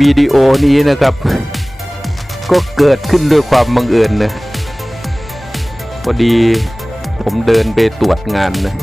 วิดีโอนี้นะครับ ก็เกิดขึ้นด้วยความบังเอิญนะพอดีผมเดินไปตรวจงานนะ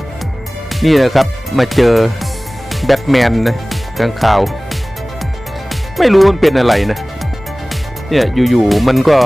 นี่นะครับมาเจอแบทแมนนะกลางข่าว ไม่รู้มันเป็นอะไรนะ เนี่ยอยู่ๆมันก็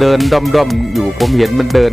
เดินด้อมๆอยู่ผมเห็นมันเดิน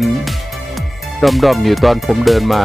ด้อมๆอยู่ตอนผมเดินมา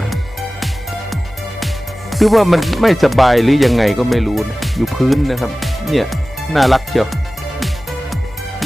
คือว่ามันไม่สบายหรือยังไงก็ไม่รู้นะอยู่พื้นนะครับ เนี่ยน่ารักเชียว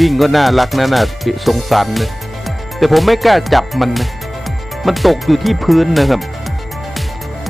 วิ่งก็น่ารักนะน่าสงสารนะแต่ผมไม่กล้าจับมันนะมันตกอยู่ที่พื้นนะครับ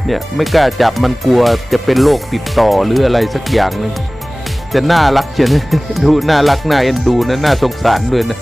เนี่ยไม่กล้าจับมันกลัวจะเป็นโรคติดต่อหรืออะไรสักอย่างหนึ่งแต่น่ารักเชียวนะดูน่ารักน่าเอ็นดูนะน่าสงสารด้วยนะ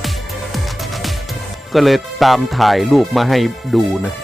ก็เลยตามถ่ายรูปมาให้ดูนะ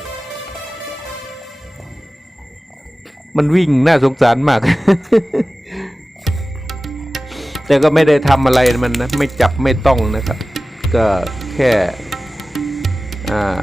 มันวิ่งน่าสงสารมาก แต่ก็ไม่ได้ทำอะไรมันนะ ไม่จับไม่ต้องนะครับ ก็แค่อ่า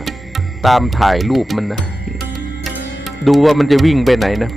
ตามถ่ายรูปมันนะ ดูว่ามันจะวิ่งไปไหนนะ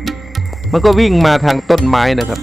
มันก็วิ่งมาทางต้นไม้นะครับ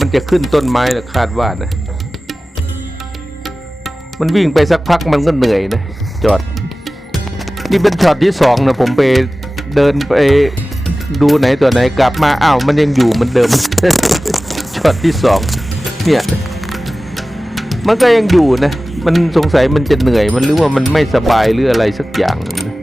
มันจะขึ้นต้นไม้นะคาดว่านะ มันวิ่งไปสักพักมันก็เหนื่อยนะ จอด นี่เป็นช็อตที่สองนะผมไปเดินไป ดูไหนตัวไหนกลับมาอ้าวมันยังอยู่เหมือนเดิมช็อตที่สองเนี่ย มันก็ยังอยู่นะ มันสงสัยมันจะเหนื่อยมันหรือว่ามันไม่สบายหรืออะไรสักอย่างนะ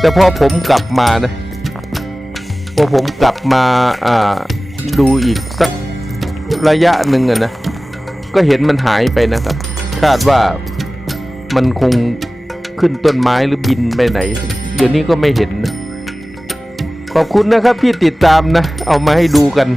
แต่พอผมกลับมานะพอผมกลับมาอ่าดูอีกสักระยะหนึ่งอะนะก็เห็นมันหายไปนะครับ คาดว่ามันคงขึ้นต้นไม้หรือบินไปไหน เดี๋ยวนี้ก็ไม่เห็นนะ ขอบคุณนะครับที่ติดตามนะ เอามาให้ดูกัน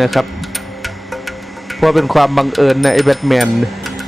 นะครับเพราะเป็นความบังเอิญนะไอ้แบทแมน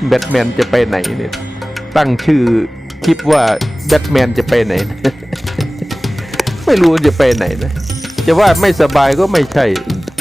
แบทแมนจะไปไหนเนี่ย ตั้งชื่อคลิปว่าแบทแมนจะไปไหนนะไม่รู้จะไปไหนนะ จะว่าไม่สบายก็ไม่ใช่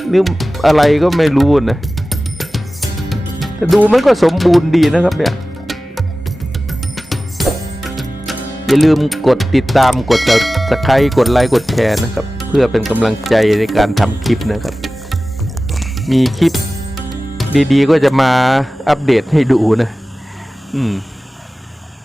หรืออะไรก็ไม่รู้นะดูมันก็สมบูรณ์ดีนะครับเนี่ย อย่าลืมกดติดตามกดสไครต์กดไลค์กดแชร์นะครับ เพื่อเป็นกำลังใจในการทำคลิปนะครับ มีคลิปดีๆ ก็จะมาอัปเดตให้ดูนะ อืม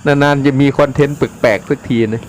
นานๆ จะมีคอนเทนต์แปลกๆสักทีนะ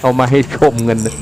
เอามาให้ชมกันนะ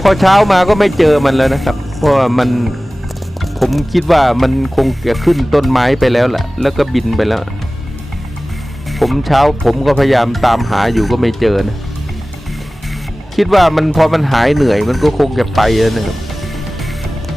พอเช้ามาก็ไม่เจอมันแล้วนะครับ เพราะมันผมคิดว่ามันคงจะขึ้นต้นไม้ไปแล้วแหละแล้วก็บินไปแล้ว ผมเช้าผมก็พยายามตามหาอยู่ก็ไม่เจอนะคิดว่ามันพอมันหายเหนื่อยมันก็คงจะไปแล้วนะครับ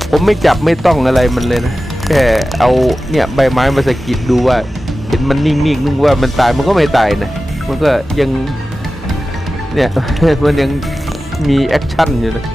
ผมไม่จับไม่ต้องอะไรมันเลยนะแค่เอาเนี่ยใบไม้มาสกิดดูว่าเห็นมันนิ่งๆนึกว่ามันตายมันก็ไม่ตายนะมันก็ยังเนี่ยมันยังมีแอคชั่นอยู่นะ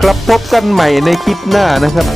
ครับพบกันใหม่ในคลิปหน้านะครับ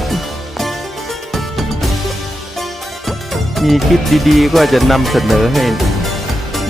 มีคลิปดีๆ ก็จะนำเสนอให้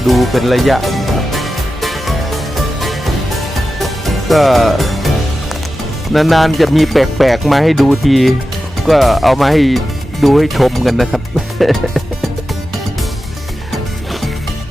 ดูเป็นระยะนะครับก็นานๆจะมีแปลกๆมาให้ดูที ก็เอามาให้ดูให้ชมกันนะครับ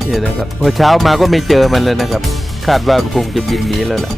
เนี่ยนะครับพอเช้ามาก็ไม่เจอมันเลยนะครับ คาดว่ามันคงจะบินหนีแล้วล่ะ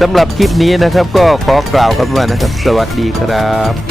สำหรับคลิปนี้นะครับก็ขอกล่าวคำว่านะครับ สวัสดีครับ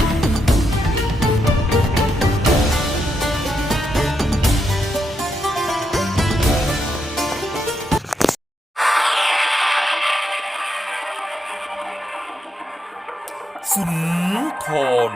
สุนทร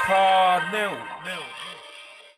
ชาแนล